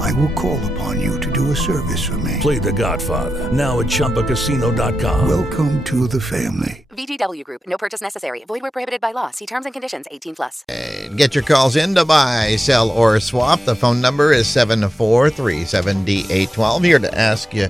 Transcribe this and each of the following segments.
I will call upon you to do a service for me. Play The Godfather now at ChumbaCasino.com. Welcome to the family. VGW Group. No purchase necessary. Void where prohibited by law. See terms and conditions. 18 plus. And get your calls in to buy, sell, or swap. The phone number is 743-7812. Here to ask you,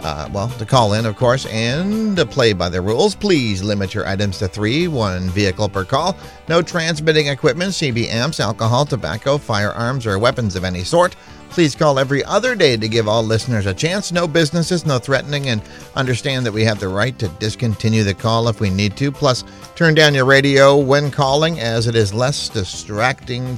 uh, well, to call in, of course, and to play by the rules. Please limit your items to three, one vehicle per call. No transmitting equipment, CB amps, alcohol, tobacco, firearms, or weapons of any sort. Please call every other day to give all listeners a chance. No businesses, no threatening, and understand that we have the right to discontinue the call if we need to. Plus, turn down your radio when calling as it is less distracting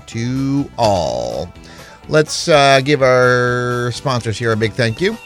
to all. Let's uh, give our sponsors here a big thank you.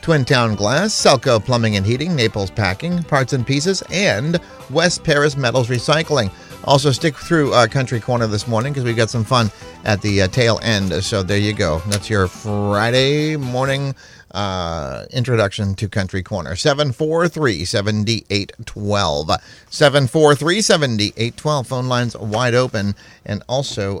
Twin Town Glass, Selco Plumbing and Heating, Naples Packing, Parts and Pieces, and West Paris Metals Recycling. Also, stick through uh, Country Corner this morning because we've got some fun at the uh, tail end. So there you go. That's your Friday morning uh, introduction to Country Corner. 743 7812. 743 7812. Phone lines wide open and also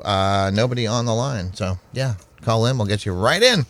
uh, nobody on the line. So, yeah, call in. We'll get you right in.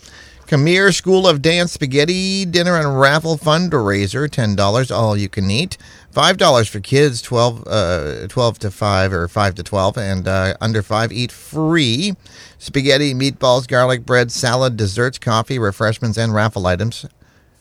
Khmer School of Dance Spaghetti Dinner and Raffle Fundraiser, $10, all you can eat. $5 for kids, 12, uh, 12 to 5 or 5 to 12, and uh, under 5 eat free. Spaghetti, meatballs, garlic bread, salad, desserts, coffee, refreshments, and raffle items.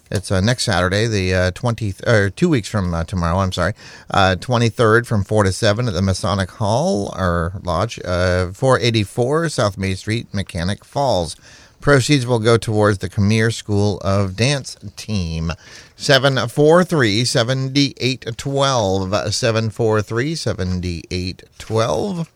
It's uh, next Saturday, the uh, 20th, or two weeks from uh, tomorrow, I'm sorry, uh, 23rd from 4 to 7 at the Masonic Hall or Lodge, uh, 484 South Main Street, Mechanic Falls. Proceeds will go towards the Khmer School of Dance team. 743 7812. 743 7812.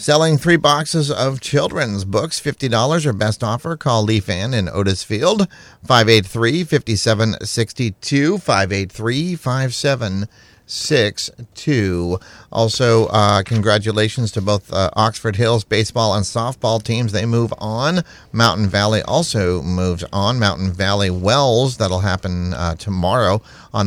Selling three boxes of children's books, $50 or best offer. Call Lee Fan in Otisfield, 583 5762, 583 5762. Also, uh, congratulations to both uh, Oxford Hills baseball and softball teams. They move on. Mountain Valley also moves on. Mountain Valley Wells, that'll happen uh, tomorrow on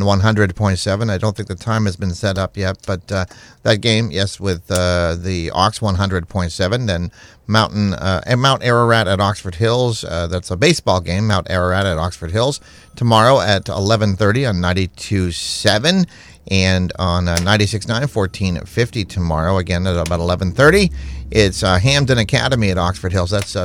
100.7. I don't think the time has been set up yet, but uh, that game, yes, with uh, the Ox 100.7. Then Mountain uh, and Mount Ararat at Oxford Hills. That's a baseball game. Mount Ararat at Oxford Hills tomorrow at 11:30 on 92.7 and on uh, 96.9 1450 tomorrow again at about 11.30 it's uh, hampden academy at oxford hills that's uh,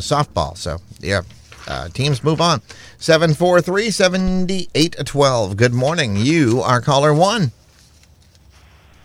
softball so yeah uh, teams move on 743 7812 good morning you are caller one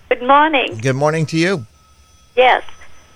Good morning. good morning to you Yes.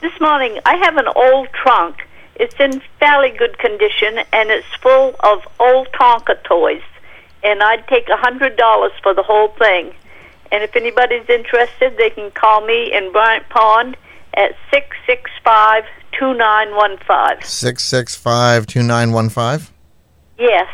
This morning I have an old trunk. It's in fairly good condition and it's full of old Tonka toys. And I'd take a hundred dollars for the whole thing. And if anybody's interested, they can call me in Bryant Pond at six six five two nine one five. 665-2915 Yes.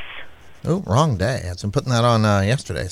oh wrong day i had some putting that on uh, yesterday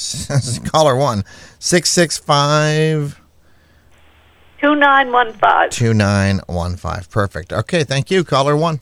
caller one 665 Two nine one five. 2915 perfect okay thank you caller one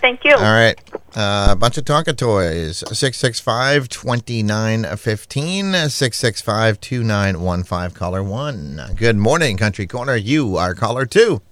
Thank you. All right. Uh, a bunch of Tonka toys. 665 2915. 665 2915. Caller one. Good morning, Country Corner. You are caller two.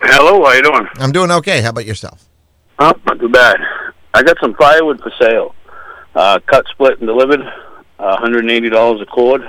Hello, how you doing? I'm doing okay. How about yourself? Oh, not too bad. I got some firewood for sale. Uh, cut, split, and delivered. Uh, $180 a cord.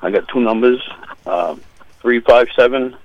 I got two numbers. Uh, 357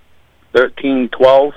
1312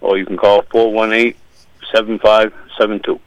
or you can call 418 7572.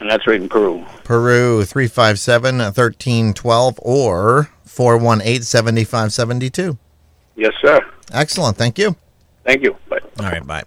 And that's right in Peru. Peru 357 1312 or 418 7572. Yes, sir. Excellent. Thank you. Thank you. Bye. All right, bye.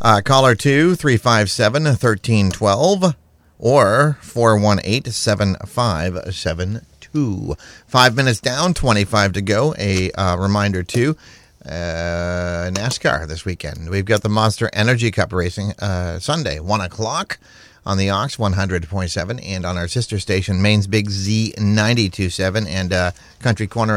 Uh, caller 2 357 1312 or 418 7572. Five minutes down, 25 to go. A uh, reminder too uh, NASCAR this weekend. We've got the Monster Energy Cup racing uh, Sunday, 1 o'clock on the Ox 100.7 and on our sister station, Maine's Big Z 92.7 and uh, Country Corner.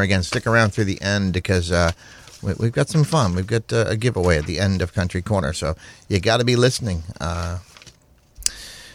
Again, stick around through the end because uh, we, we've got some fun. We've got uh, a giveaway at the end of Country Corner, so you got to be listening.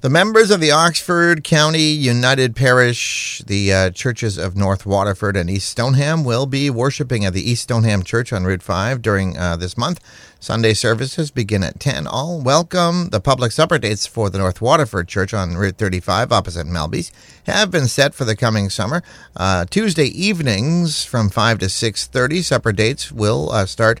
The members of the Oxford County United Parish, the uh, churches of North Waterford and East Stoneham, will be worshiping at the East Stoneham Church on Route 5 during uh, this month. Sunday services begin at 10. All welcome. The public supper dates for the North Waterford Church on Route 35 opposite Melby's have been set for the coming summer. Uh, Tuesday evenings from 5 to 6.30. Supper dates will uh, start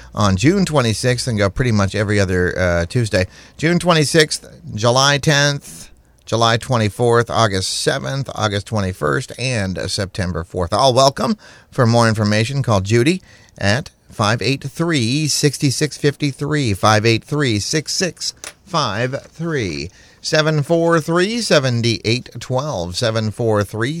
on June 26th and go pretty much every other uh, Tuesday. June 26th, July 10th, July 24th, August 7th, August 21st, and September 4th. All welcome. For more information, call Judy at 583 6653. 583 6653. 743 7812. 743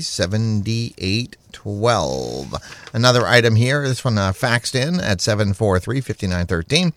7812. Another item here, this one uh, faxed in at 743 5913.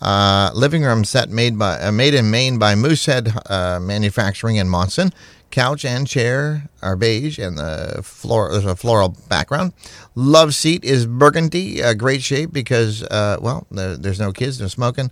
Uh, living room set made by uh, made in Maine by Moosehead uh, Manufacturing in Monson. Couch and chair are beige, and the floor there's a floral background. Love seat is burgundy, uh, great shape because uh, well, there, there's no kids, no smoking,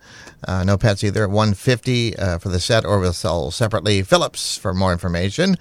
uh, no pets either. 150 uh, for the set, or we'll sell separately. Phillips for more information.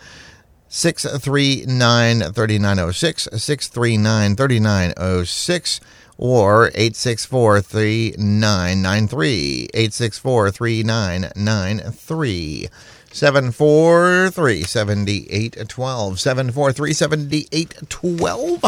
639 3906, 639 3906 or 864 3993. 864 3993. 743 7812. 743 7812.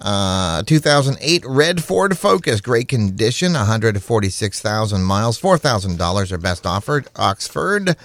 Uh, 2008 red Ford Focus, great condition, 146,000 miles, $4,000 are best offered. Oxford,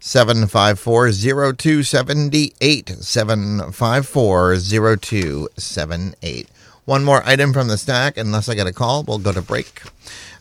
754-0278, 754-0278. One more item from the stack, unless I get a call, we'll go to break.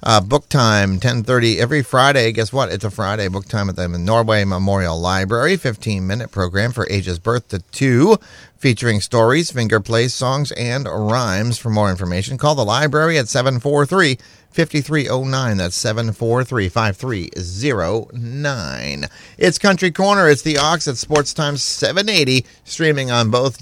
Uh, book time, 10.30 every Friday. Guess what? It's a Friday. Book time at the Norway Memorial Library. 15-minute program for ages birth to two, featuring stories, finger plays, songs, and rhymes. For more information, call the library at 743 5309. That's 743 5309. It's Country Corner. It's the Ox at Sports Times 780, streaming on both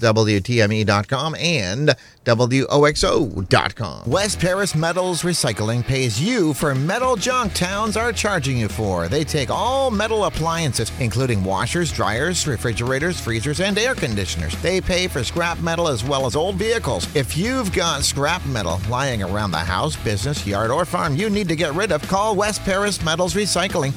WTME.com and WOXO.com. West Paris Metals Recycling pays you for metal junk towns are charging you for. They take all metal appliances, including washers, dryers, refrigerators, freezers, and air conditioners. They pay for scrap metal as well as old vehicles. If you've got scrap metal lying around the house, business, yard, or farm you need to get rid of, call West Paris Metals Recycling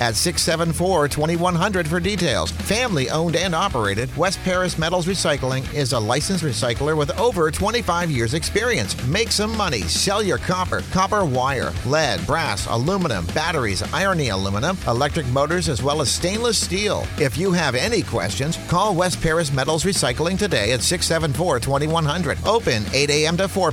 at 674 2100 for details. Family owned and operated, West Paris Metals Recycling is a licensed recycler with over 25 years experience. Make some money. Sell your copper, copper wire, lead, brass, aluminum, batteries, irony aluminum, electric motors, as well as stainless steel. If you have any questions, call West Paris Metals Recycling today at 674 2100. Open 8 a.m. to 4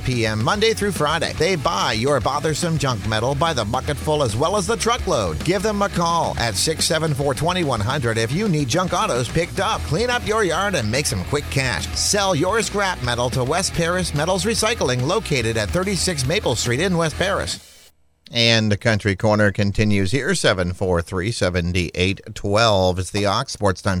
p.m. Monday through Friday. They buy your bothersome junk metal by the bucketful as well as the truckload. Give them a call at 674 2100 if you need junk autos picked up. Clean up your yard and make some quick cash. Sell your scrap metal to West Paris Metals Recycling located at 36 Maple Street in West Paris. And the Country Corner continues here, 743 7812. It's the Ox, Sports Time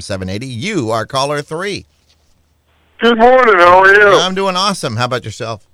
780. You are caller three. Good morning. How are you? I'm doing awesome. How about yourself?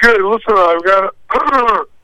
Good. Listen, I've got a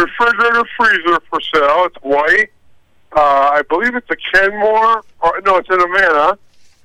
refrigerator freezer for sale. It's white. Uh, I believe it's a Kenmore. Or, no, it's an Amana.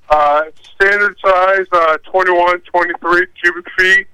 Uh, standard size, uh, 21, 23 cubic feet.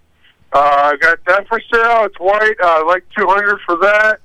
Uh, I got that for sale. It's white. Uh, like 200 for that.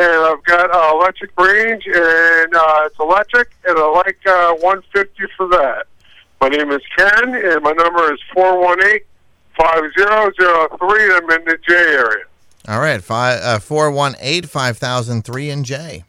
And I've got uh, electric range, and uh, it's electric, and I like uh, 150 for that. My name is Ken, and my number is 418 5003. I'm in the Jay area. All right, five, uh, 418 5003 in Jay.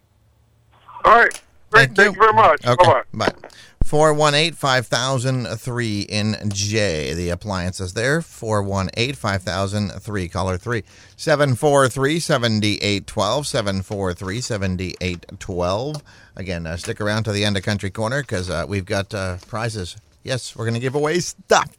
All right. Great. Thank, you very much. Okay. Bye-bye. Bye. 418 5003 in Jay. The appliances there. 418 5003. Caller 3. 743 7812. 743 7812. Again, uh, stick around to the end of Country Corner because uh, we've got uh, prizes. Yes, we're going to give away stuff.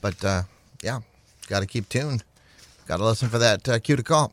But uh, yeah, got to keep tuned. Got to listen for that uh, cue to call.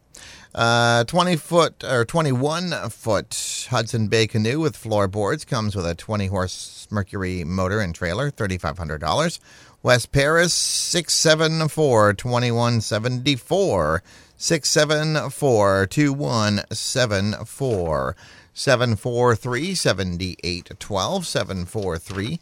Uh, 20 foot or 21 foot Hudson Bay canoe with floorboards comes with a 20 horse Mercury motor and trailer, $3,500. West Paris, 674 2174. 674 2174. 743 7812. 743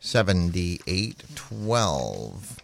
7812.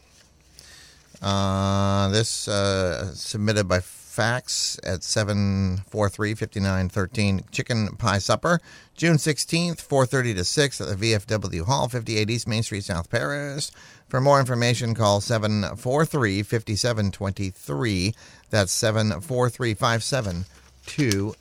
Uh, this uh, submitted by fax at 743-5913 chicken pie supper june 16th 4.30 to 6 at the vfw hall 58 east main street south paris. For more information call 743-5723 that's 743-5723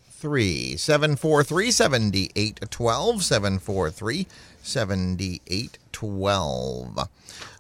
743-7812 743-7812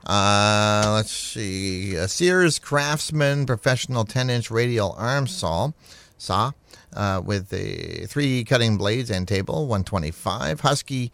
uh, let's see. A Sears Craftsman Professional 10 inch radial arm saw, saw uh, with the three cutting blades and table, 125. Husky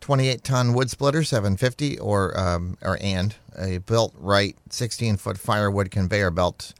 28 ton wood splitter, 750, or, um, or and a built right 16 foot firewood conveyor belt.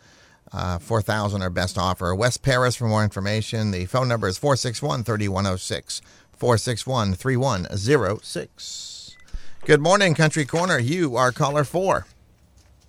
Uh, 4000 our best offer. West Paris for more information. The phone number is 461 3106. 461 3106. Good morning, Country Corner. You are caller four.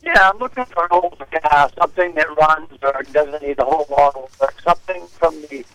Yeah, I'm looking for an old something that runs or doesn't need a whole lot of work, something from the you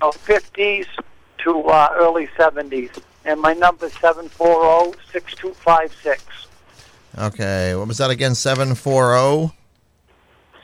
know, 50s to uh, early 70s. And my number is 740-6256. Okay, what was that again? 740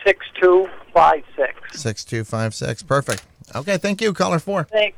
6256. 6256. Perfect. Okay, thank you, caller four. Thanks.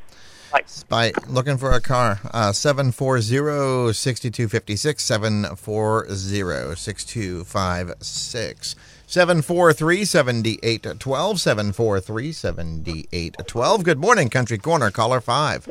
Bye. By looking for a car, uh, 740 6256. 740 6256. 743 7812. 743 7812. Good morning, Country Corner. Caller 5.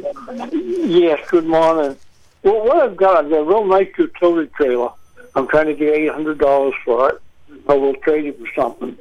Yes, good morning. Well, what I've got is a real nice utility trailer. I'm trying to get $800 for it. I will trade it for something.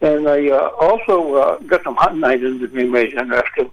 And I uh, also uh, got some hunting items that me may interested.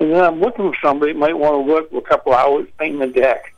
And then I'm looking for somebody that might want to work for a couple hours painting the deck.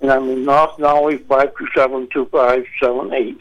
And I'm in North Norway, 527-2578.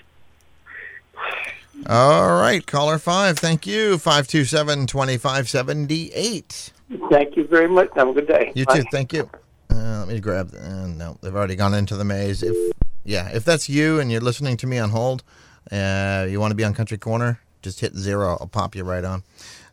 All right, caller 5. Thank you. 527 2578. Thank you very much. Have a good day. You Bye. too. Thank you. Uh, let me grab. Uh, no, they've already gone into the maze. If yeah, if that's you and you're listening to me on hold, uh, you want to be on Country Corner, just hit zero. I'll pop you right on.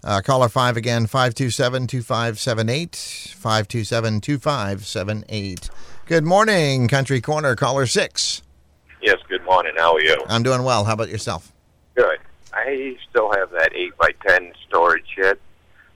Uh, caller five again, 527 2578. 527 2578. Good morning, Country Corner. Caller six. Yes, good morning. How are you? I'm doing well. How about yourself? Good. I still have that 8 by 10 storage shed.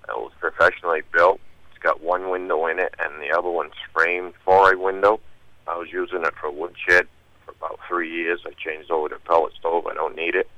It was professionally built. It's got one window in it, and the other one's framed for a window. I was using it for wood shed for about three years. I changed over to pellet stove. I don't need it.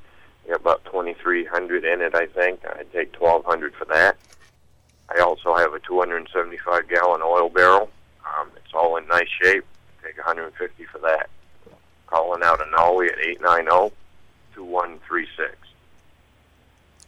About 2300 in it, I think. I'd take 1200 for that. I also have a 275 gallon oil barrel. Um, it's all in nice shape. Take 150 for that. Calling out of Norway at 890 2136.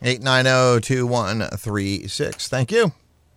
890 2136. Thank you.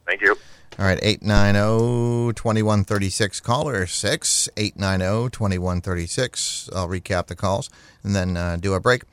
Thank you. All right, 890 2136. Caller 6 890 2136. I'll recap the calls and then uh, do a break.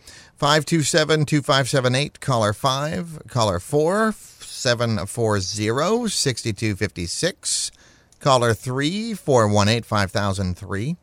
527 2578. Caller 5. Caller 4 740 6256. Caller 3 418 5003.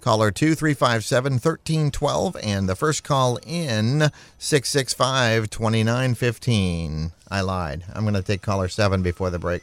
Caller 2 357 1312. And the first call in 665 2915. I lied. I'm going to take caller 7 before the break.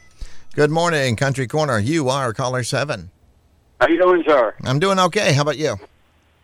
Good morning, Country Corner. You are caller 7. How you doing, sir? I'm doing okay. How about you?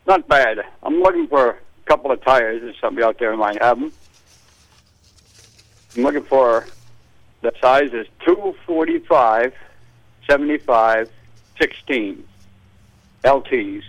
Not bad. I'm looking for couple of tires. If somebody out there might have them. I'm looking for the size is 245, 75, 16 LTs.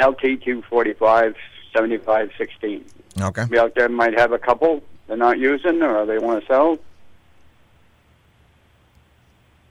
LT 245, 75, 16. Okay. Somebody out there might have a couple they're not using or they want to sell.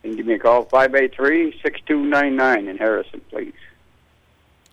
And give me a call, 583-6299 in Harrison, please.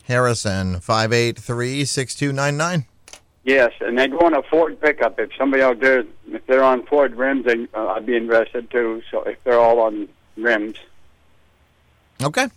Harrison, 583 6299. Yes, and they go on a Ford pickup. If somebody out there, if they're on Ford rims, they, uh, I'd be interested too. So if they're all on rims. Okay.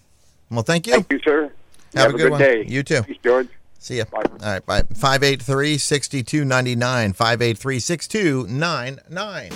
Well, thank you. Thank you, sir. Have, a a good, good one. day. You too. Peace, George. See ya. All right, bye. 583 6299. 583 6299.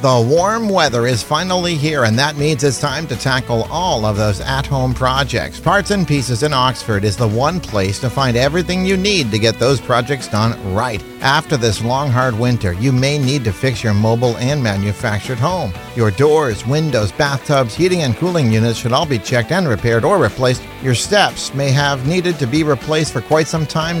The warm weather is finally here, and that means it's time to tackle all of those at home projects. Parts and Pieces in Oxford is the one place to find everything you need to get those projects done right. After this long, hard winter, you may need to fix your mobile and manufactured home. Your doors, windows, bathtubs, heating and cooling units should all be checked and repaired or replaced. Your steps may have needed to be replaced for quite some time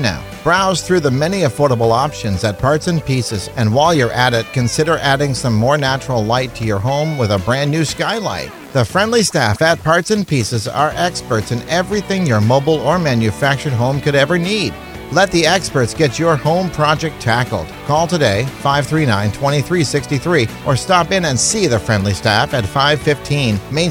now. Browse through the many affordable options at Parts and Pieces, and while you're at it, consider adding some more natural light to your home with a brand new skylight. The friendly staff at Parts and Pieces are experts in everything your mobile or manufactured home could ever need. Let the experts get your home project tackled. Call today 539 2363 or stop in and see the friendly staff at 515 Main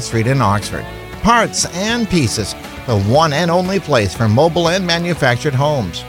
Street in Oxford. Parts and Pieces, the one and only place for mobile and manufactured homes.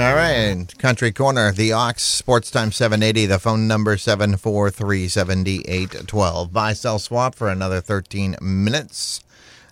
All right, Country Corner, the Ox, Sports Time 780, the phone number 743 7812. Buy, sell, swap for another 13 minutes.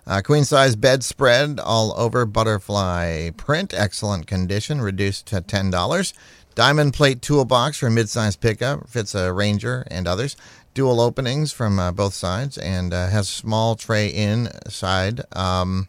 Uh, queen size bedspread all over butterfly print, excellent condition, reduced to $10. Diamond plate toolbox for mid-size pickup, fits a Ranger and others. Dual openings from uh, both sides and uh, has small tray inside. Um,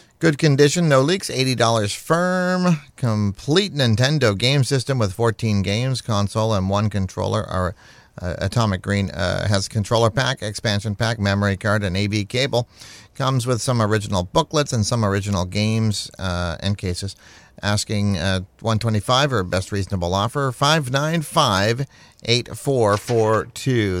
Good condition, no leaks, $80 firm. Complete Nintendo game system with 14 games, console, and one controller. Our uh, Atomic Green uh, has controller pack, expansion pack, memory card, and AV cable. Comes with some original booklets and some original games uh, and cases. Asking uh, 125 or best reasonable offer 595 8442.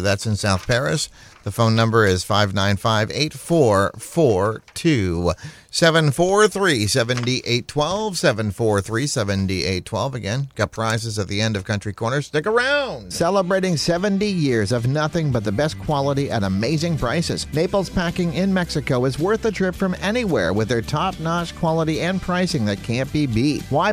That's in South Paris. The phone number is 595 8442. 743 7812. 743 7812. Again, got prizes at the end of Country Corner. Stick around. Celebrating 70 years of nothing but the best quality at amazing prices. Naples Packing in Mexico is worth a trip from anywhere with their top notch quality and pricing that can't be beat. Why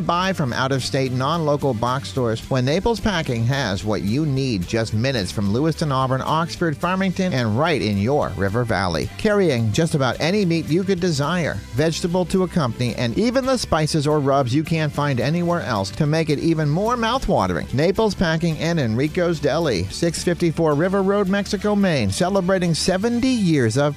buy from out of state, non local box stores when Naples Packing has what you need just minutes from Lewiston, Auburn, Oxford, Farmington, and right in your River Valley? Carrying just about any meat you could desire vegetable to accompany, and even the spices or rubs you can't find anywhere else to make it even more mouthwatering. Naples Packing and Enrico's Deli, 654 River Road, Mexico, Maine, celebrating 70 years of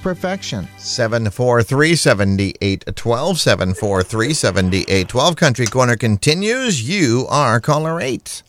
perfection. 743 7812. 743 7812. Country Corner continues. You are caller 8.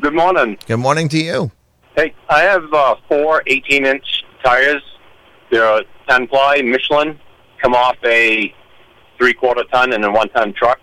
Good morning. Good morning to you. Hey, I have uh, four 18 inch tires. They're 10 ply Michelin, come off a three quarter ton and a one ton truck.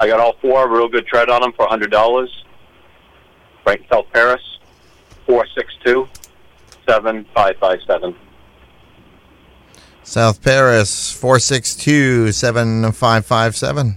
I got all four, real good tread on them for $100. Right in South Paris, 462 7557. South Paris, 462 7557.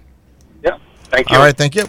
Yeah, thank you. All right, thank you.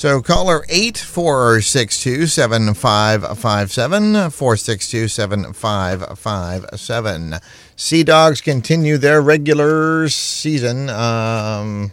So caller 8462 7557 462 7557. Sea Dogs continue their regular season. Um,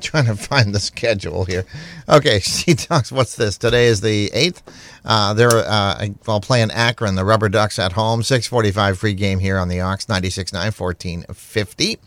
trying to find the schedule here. Okay, Sea Dogs, what's this? Today is the 8th. Uh, they're uh, well, playing Akron, the Rubber Ducks at home. 645 free game here on the Ox, 96.9, 1450.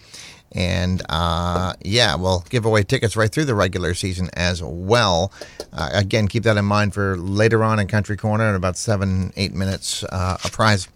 And uh, yeah, we'll give away tickets right through the regular season as well. Uh, again, keep that in mind for later on in Country Corner in about seven, eight minutes, uh, a prize.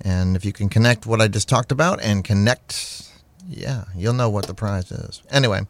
And if you can connect what I just talked about and connect, yeah, you'll know what the prize is. Anyway,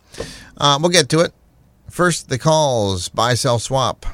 uh, we'll get to it. First, the calls buy, sell, swap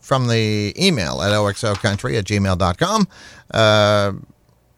from the email at oxocountry at gmail.com.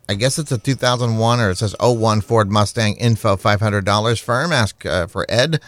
I guess it's a 2001 or it says 01 Ford Mustang info $500 firm. Ask uh, for Ed.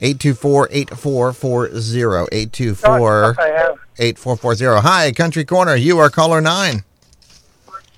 824-8440. 824-8440. Hi, Country Corner. You are caller 9.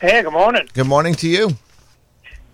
Hey, good morning. Good morning to you.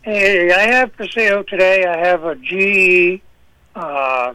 Hey, I have for sale today, I have a GE uh,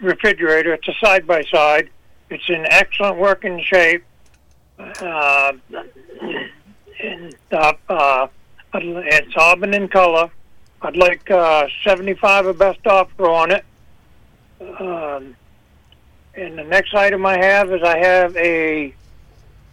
refrigerator. It's a side-by-side. It's in excellent working shape. Uh, and uh, uh, it's auburn in color. I'd like uh, 75 of best offer on it. Um, and the next item I have is I have a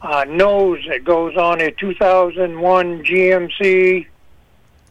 uh, nose that goes on a 2001 GMC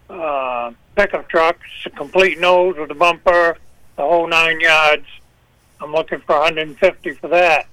uh, pickup truck. It's a complete nose with a bumper, the whole nine yards. I'm looking for 150 for that.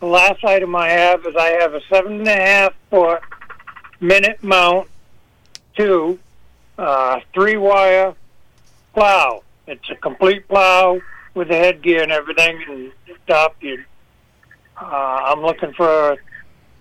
The last item I have is I have a seven and a half foot minute mount two uh, three wire plow. It's a complete plow with the headgear and everything and stuff. You, uh, I'm looking for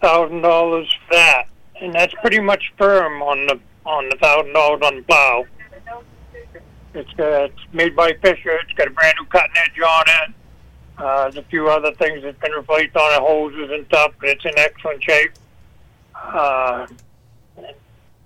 thousand dollars for that, and that's pretty much firm on the on the thousand dollars on the plow. It's uh, it's made by Fisher. It's got a brand new cutting edge on it. Uh, there's a few other things that's been replaced on it, hoses and stuff, but it's in excellent shape. Uh,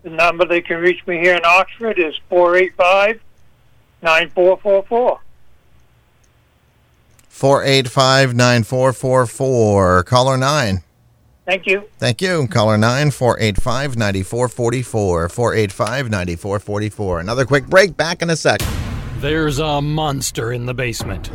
the number they can reach me here in Oxford is four eight five nine four four four. 485 9444. Caller 9. Thank you. Thank you. Caller 9 485 9444. 485 9444. Another quick break. Back in a sec. There's a monster in the basement.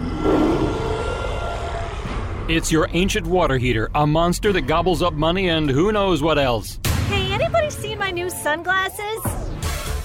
It's your ancient water heater, a monster that gobbles up money and who knows what else. Hey, anybody seen my new sunglasses?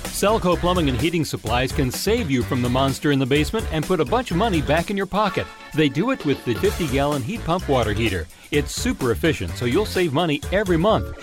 Selco Plumbing and Heating Supplies can save you from the monster in the basement and put a bunch of money back in your pocket. They do it with the 50 gallon heat pump water heater. It's super efficient, so you'll save money every month.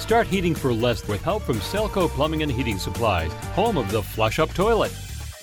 Start heating for less with help from Selco Plumbing and Heating Supplies, home of the flush up toilet.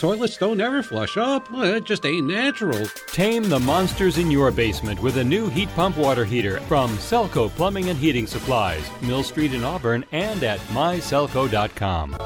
Toilets don't ever flush up. It just ain't natural. Tame the monsters in your basement with a new heat pump water heater from Selco Plumbing and Heating Supplies, Mill Street in Auburn, and at myselco.com.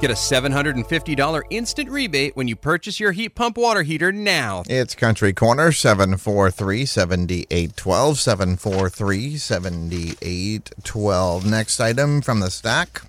Get a $750 instant rebate when you purchase your heat pump water heater now. It's Country Corner 743 7812. 743 7812. Next item from the stack.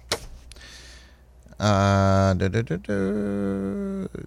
Uh,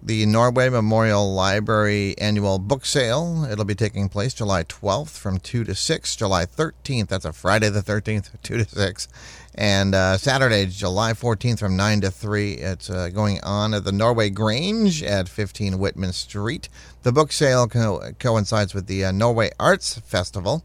the Norway Memorial Library annual book sale. It'll be taking place July 12th from 2 to 6. July 13th, that's a Friday the 13th, 2 to 6. And uh, Saturday, July 14th from 9 to 3. It's uh, going on at the Norway Grange at 15 Whitman Street. The book sale co- coincides with the uh, Norway Arts Festival.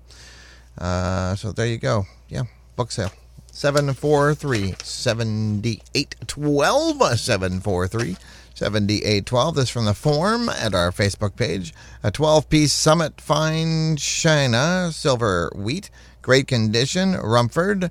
Uh, so there you go. Yeah, book sale. 743 7812. 743 7812. This from the form at our Facebook page. A 12 piece Summit Fine China Silver Wheat. Great condition. Rumford.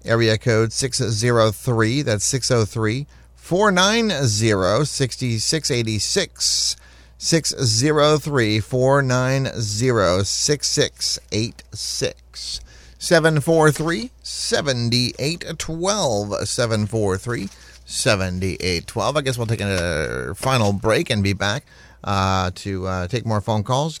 Area code 603. That's 603 490 6686. 603 490 6686. 743 7812. 743 7812. I guess we'll take a final break and be back uh, to uh, take more phone calls,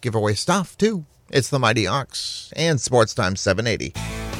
give away stuff too. It's the Mighty Ox and Sports Time 780.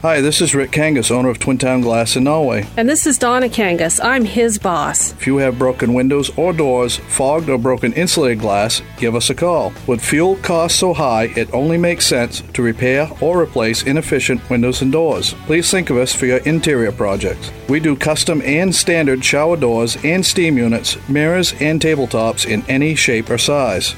Hi, this is Rick Kangas, owner of Twin Town Glass in Norway. And this is Donna Kangas. I'm his boss. If you have broken windows or doors, fogged or broken insulated glass, give us a call. With fuel costs so high, it only makes sense to repair or replace inefficient windows and doors. Please think of us for your interior projects. We do custom and standard shower doors and steam units, mirrors, and tabletops in any shape or size.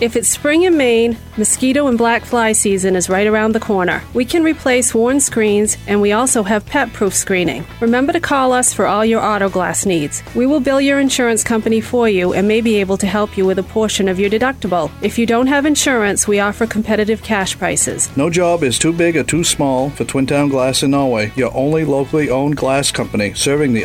If it's spring in Maine, mosquito and black fly season is right around the corner. We can replace worn screens and we also have pet proof screening. Remember to call us for all your auto glass needs. We will bill your insurance company for you and may be able to help you with a portion of your deductible. If you don't have insurance, we offer competitive cash prices. No job is too big or too small for Twin Town Glass in Norway, your only locally owned glass company serving the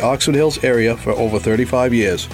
Oxford Hills area for over 35 years.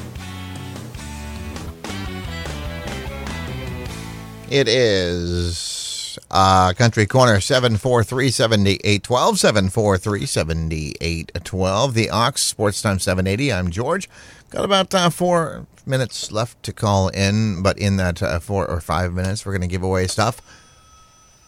It is uh, Country Corner 743 7812. 743 7812. The Ox, Sports Time 780. I'm George. Got about uh, four minutes left to call in, but in that uh, four or five minutes, we're going to give away stuff.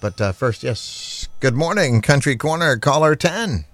But uh, first, yes, good morning, Country Corner, caller 10.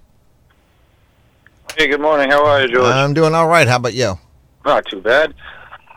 Hey, good morning. How are you, George? I'm doing all right. How about you? Not too bad.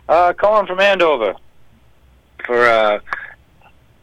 Uh, calling from Andover for uh,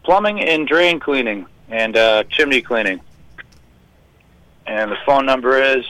plumbing and drain cleaning and uh, chimney cleaning. And the phone number is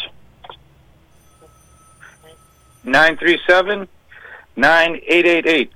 nine three seven nine eight eight eight.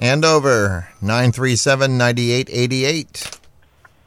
Andover 937 9888.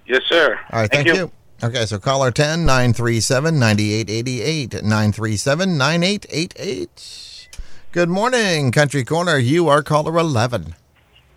Yes, sir. All right, thank, Thank you. you. Okay, so caller 10 937 9888 937 9888. Good morning, Country Corner. You are caller 11.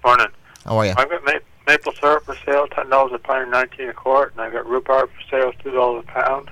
Morning. How are you? I've got ma- maple syrup for sale, ten dollars a pound, nineteen a quart, and I've got rhubarb for sale, two dollars a pound.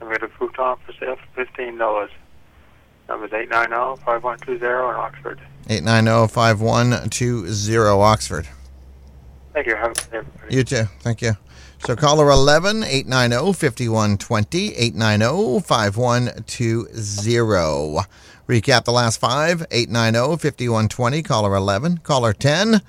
I've got a futon for sale for fifteen dollars. Number's eight nine zero five one two zero in Oxford. 890 5120 Oxford. Thank you. Have a good day. everybody. You too. Thank you. So caller 11 890 5120 890 5120. Recap the last five 890 5120. Caller 11. Caller 10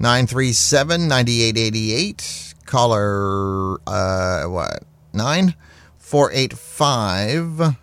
937 9888. Caller, uh, what? 9 485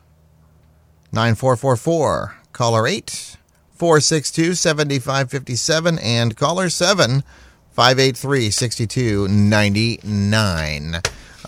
9444. Caller 8 462 7557. And caller 7 583 6299. All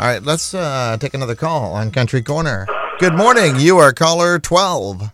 right, let's uh, take another call on Country Corner. Good morning. You are caller 12.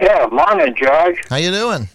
Yeah, morning, George. How you doing?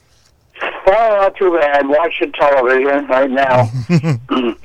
Well, not too bad. Watching television right now.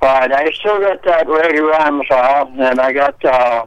but I still got that Ray Ramsaw, and I got uh,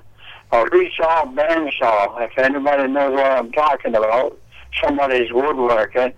a resaw bandsaw. If anybody knows what I'm talking about, somebody's woodworking.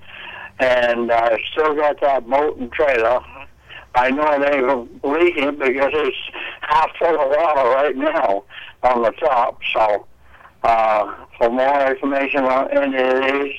And I still got that Moulton trailer. I know they were leaking because it's half full of water right now on the top. So, uh, for more information on any of these,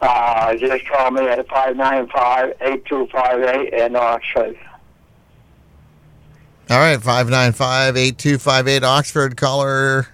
uh, just call me at 595-8258 in Oxford. All right, 595 8258 Oxford. Caller,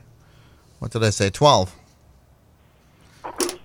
what did I say? 12.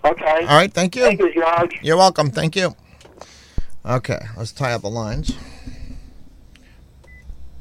Okay. All right, thank you. Thank you, George. You're welcome. Thank you. Okay, let's tie up the lines.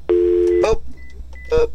Boop, boop,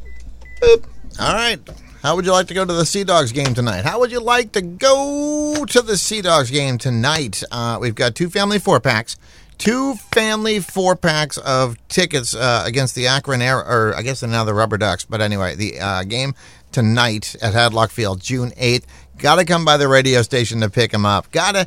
boop. All right. How would you like to go to the Sea Dogs game tonight? How would you like to go to the Sea Dogs game tonight? Uh, we've got two family four packs, two family four packs of tickets uh, against the Akron Aeros, or I guess now the Rubber Ducks. But anyway, the uh, game tonight at Hadlock Field, June eighth. Got to come by the radio station to pick them up. Got to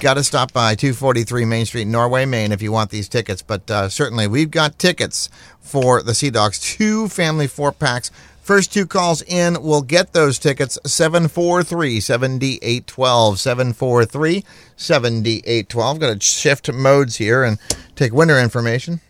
got to stop by 243 Main Street, Norway, Maine, if you want these tickets. But uh, certainly, we've got tickets for the Sea Dogs, two family four packs. First two calls in will get those tickets 743 7812. 743 7812. Got to shift modes here and take winter information.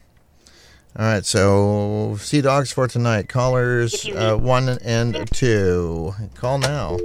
All right, so Sea Dogs for tonight. Callers uh, one and two. Call now.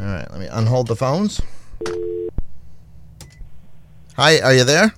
All right, let me unhold the phones. Hi, are you there?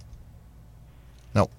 No.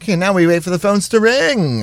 Okay, now we wait for the phones to ring.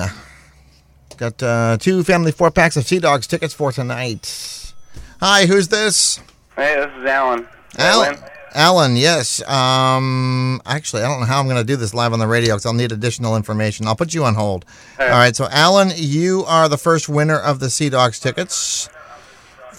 Got uh, two family four packs of Sea Dogs tickets for tonight. Hi, who's this? Hey, this is Alan. Alan. Alan, yes. Um, actually, I don't know how I'm going to do this live on the radio because I'll need additional information. I'll put you on hold. All right. So, Alan, you are the first winner of the Sea Dogs tickets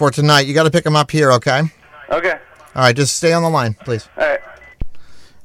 for tonight. You got to pick them up here, okay? Okay. All right. Just stay on the line, please. All right.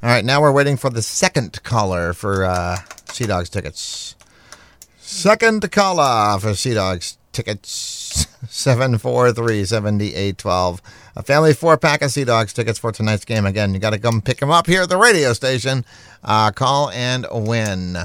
All right. Now we're waiting for the second caller for uh, Sea Dogs tickets. Second caller for Sea Dogs tickets 743 7812. A family four pack of Sea Dogs tickets for tonight's game. Again, you got to come pick them up here at the radio station. Uh, call and win.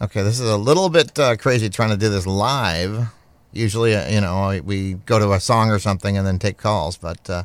Okay, this is a little bit uh, crazy trying to do this live. Usually, uh, you know, we go to a song or something and then take calls, but. Uh,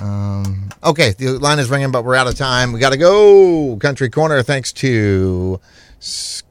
um, okay, the line is ringing, but we're out of time. We got to go. Country Corner, thanks to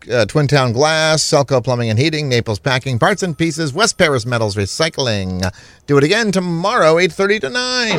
uh, Twin Town Glass, Selco Plumbing and Heating, Naples Packing, Parts and Pieces, West Paris Metals Recycling. Do it again tomorrow, 8.30 to 9.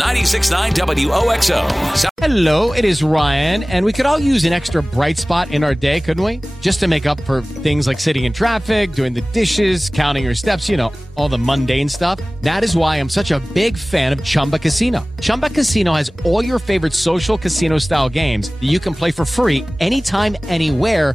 96.9 WOXO. Hello, it is Ryan, and we could all use an extra bright spot in our day, couldn't we? Just to make up for things like sitting in traffic, doing the dishes, counting your steps, you know, all the mundane stuff. That is why I'm such a big fan of Chumba Casino. Chumba Casino has all your favorite social casino style games that you can play for free anytime, anywhere